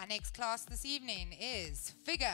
Our next class this evening is Figure.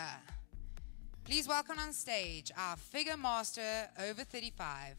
Please welcome on stage our Figure Master over 35.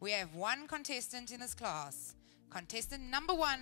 We have one contestant in this class. Contestant number one,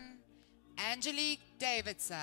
Angelique Davidson.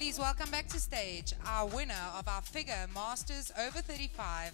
Please welcome back to stage our winner of our Figure Masters over 35,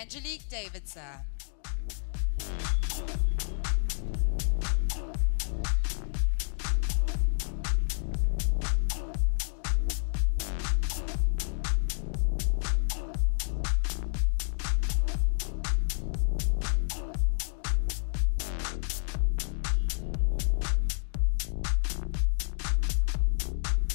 Angelique Davidson.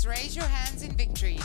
Please raise your hands in victory.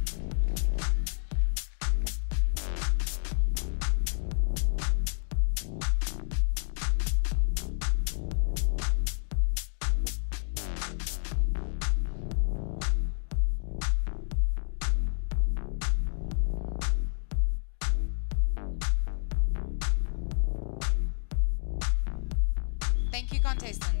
Thank you, contestants.